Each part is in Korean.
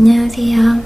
안녕하세요.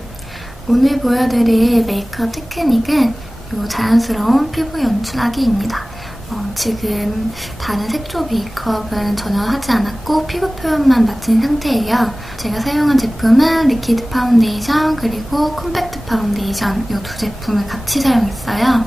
오늘 보여드릴 메이크업 테크닉은 이 자연스러운 피부 연출하기입니다. 어, 지금 다른 색조 메이크업은 전혀 하지 않았고 피부 표현만 마친 상태예요. 제가 사용한 제품은 liquid 파운데이션 그리고 컴팩트 파운데이션 이 두 제품을 같이 사용했어요.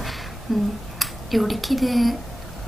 음, 이 liquid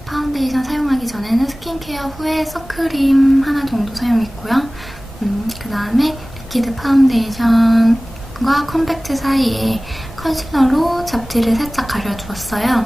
파운데이션 사용하기 전에는 스킨케어 후에 선크림 하나 정도 사용했고요. 음, 그 다음에 리퀴드 파운데이션과 컴팩트 사이에 컨실러로 잡티를 살짝 가려주었어요.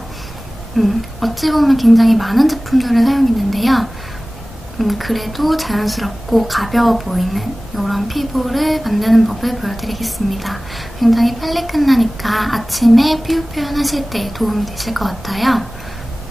음, 어찌 보면 굉장히 많은 제품들을 사용했는데요. 음, 그래도 자연스럽고 가벼워 보이는 이런 피부를 만드는 법을 보여드리겠습니다. 굉장히 빨리 끝나니까 아침에 피부 표현하실 때 도움이 되실 것 같아요.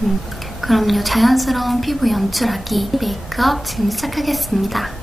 음, 그럼요, 자연스러운 피부 연출하기 메이크업 지금 시작하겠습니다.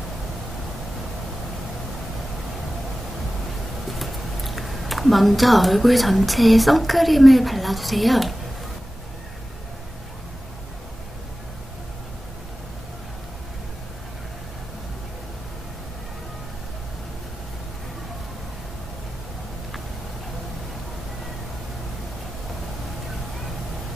먼저 얼굴 전체에 선크림을 발라주세요.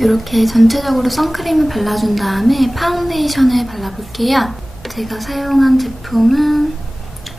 이렇게 전체적으로 선크림을 발라준 다음에 파운데이션을 발라볼게요. 제가 사용한 제품은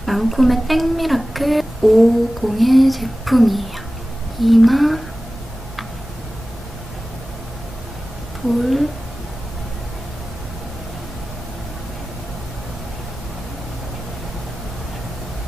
랑콤의 땡미라클 501 제품이에요. 이마, 볼,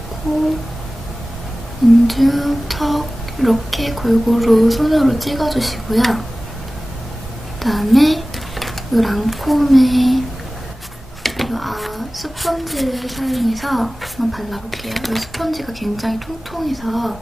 코, 인중, 턱 이렇게 골고루 손으로 찍어주시고요. 그다음에 이 랑콤의 스펀지를 사용해서 한번 발라볼게요. 이 스펀지가 굉장히 통통해서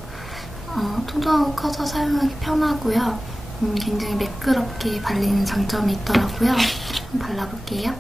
어, 통통하고 커서 사용하기 편하고요. 음, 굉장히 매끄럽게 발리는 장점이 있더라고요. 한번 발라볼게요.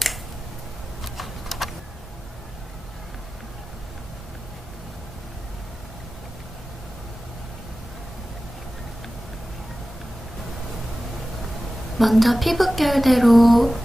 먼저 피부 결대로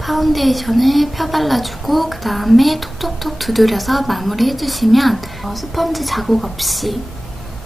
파운데이션을 펴발라주고 그 다음에 톡톡톡 두드려서 마무리해주시면 어, 스펀지 자국 없이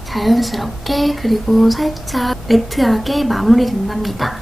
자연스럽게 그리고 살짝 매트하게 마무리된답니다.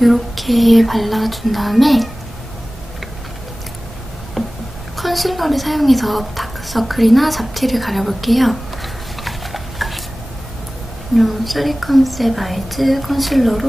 이렇게 발라준 다음에 컨실러를 사용해서 다크서클이나 잡티를 가려볼게요. 이 3컨셉 아이즈 컨실러로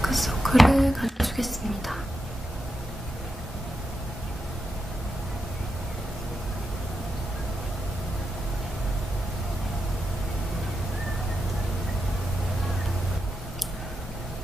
다크서클을 가려주겠습니다.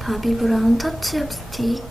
바비 브라운 터치업 스틱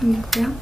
제품이고요.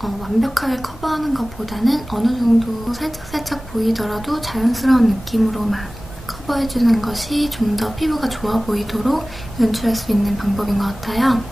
어, 완벽하게 커버하는 것보다는 어느 정도 살짝살짝 보이더라도 자연스러운 느낌으로만 커버해주는 것이 좀 더 피부가 좋아 보이도록 연출할 수 있는 방법인 것 같아요.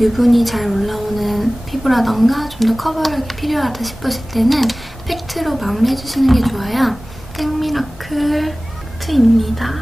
유분이 잘 올라오는 피부라던가 좀 더 커버력이 필요하다 싶으실 때는 팩트로 마무리해주시는 게 좋아요. 땡미라클 팩트입니다.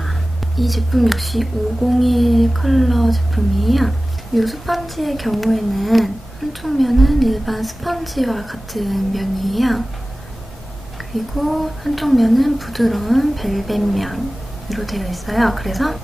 이 제품 역시 501 컬러 제품이에요. 이 스펀지의 경우에는 한쪽 면은 일반 스펀지와 같은 면이에요. 그리고 한쪽 면은 부드러운 벨벳 면으로 되어 있어요. 그래서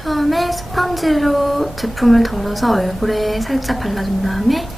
처음에 스펀지로 제품을 덜어서 얼굴에 살짝 발라준 다음에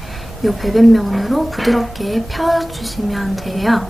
이 벨벳 면으로 부드럽게 펴주시면 돼요.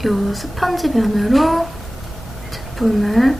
이 스펀지 면으로 제품을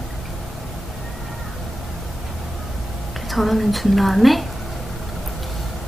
전원을 준 다음에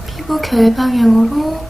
피부 결 방향으로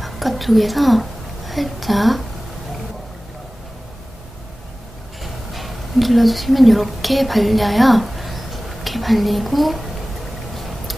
바깥쪽에서 살짝 길러주시면 이렇게 발려요. 이렇게 발리고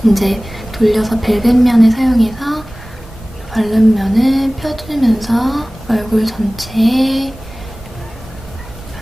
이제 돌려서 벨벳 면을 사용해서 바른 면을 펴주면서 얼굴 전체에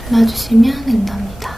발라주시면 된답니다.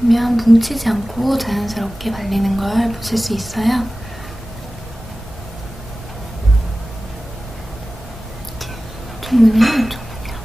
면 뭉치지 않고 자연스럽게 발리는 걸 보실 수 있어요. 이쪽눈이랑 이쪽 눈이랑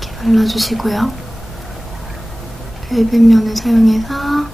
이렇게 발라주시고요. 벨벳 면을 사용해서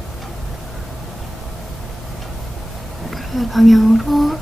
그 방향으로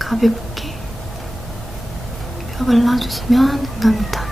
가볍게 펴 발라주시면 된답니다.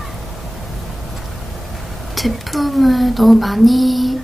제품을 너무 많이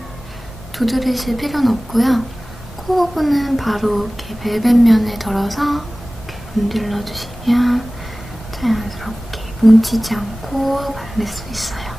두드리실 필요는 없고요. 코 부분은 바로 이렇게 벨벳 면에 덜어서 이렇게 문질러 주시면 자연스럽게 뭉치지 않고 바를 수 있어요.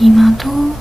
이마도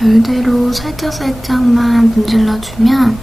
결대로 살짝살짝만 문질러주면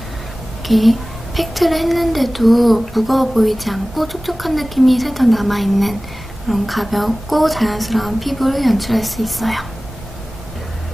이렇게 팩트를 했는데도 무거워 보이지 않고 촉촉한 느낌이 살짝 남아있는 그런 가볍고 자연스러운 피부를 연출할 수 있어요.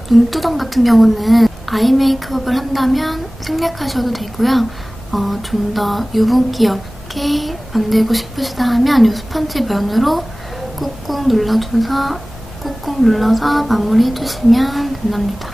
눈두덩 같은 경우는 아이 메이크업을 한다면 생략하셔도 되고요. 어, 좀 더 유분기 없게 만들고 싶으시다 하면 이 스펀지 면으로 꾹꾹 눌러줘서 꾹꾹 눌러서 마무리해주시면 된답니다.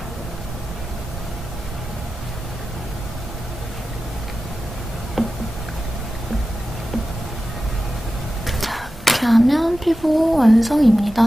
이렇게 하면 피부 완성입니다.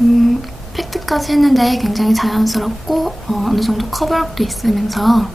음, 팩트까지 했는데 굉장히 자연스럽고 어, 느 정도 커버력도 있으면서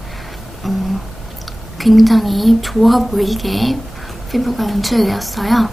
음, 굉장히 좋아 보이게 피부가 연출되었어요.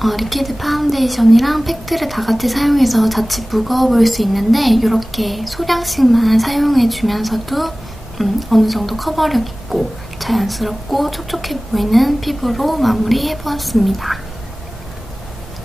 어, 리퀴드 파운데이션이랑 팩트를 다 같이 사용해서 자칫 무거워 보일 수 있는데 이렇게 소량씩만 사용해주면서도 음, 어느 정도 커버력 있고 자연스럽고 촉촉해 보이는 피부로 마무리해보았습니다.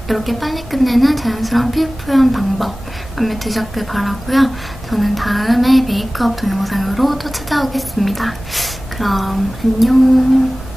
이렇게 빨리 끝내는 자연스러운 피부 표현 방법 마음에 드셨길 바라고요. 저는 다음에 메이크업 동영상으로 또 찾아오겠습니다. 그럼 안녕!